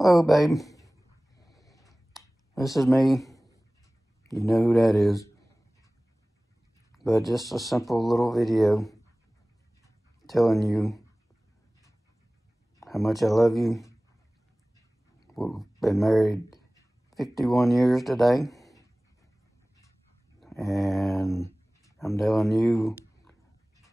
Hello, babe. This is me. You know who that is. But just a simple little video telling you how much I love you. We've been married 51 years today. And I'm telling you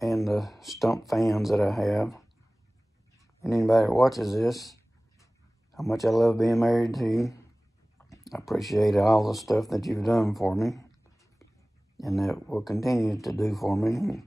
and the stump fans that I have and anybody that watches this how much I love being married to you. I appreciate all the stuff that you've done for me and that will continue to do for me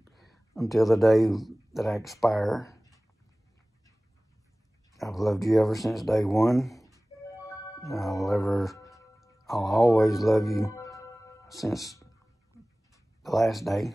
until the day that I expire. I've loved you ever since day one. I'll ever, I'll always love you since the last day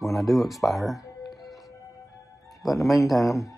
when I do expire. But in the meantime,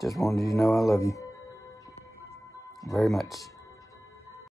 just wanted you to know I love you very much.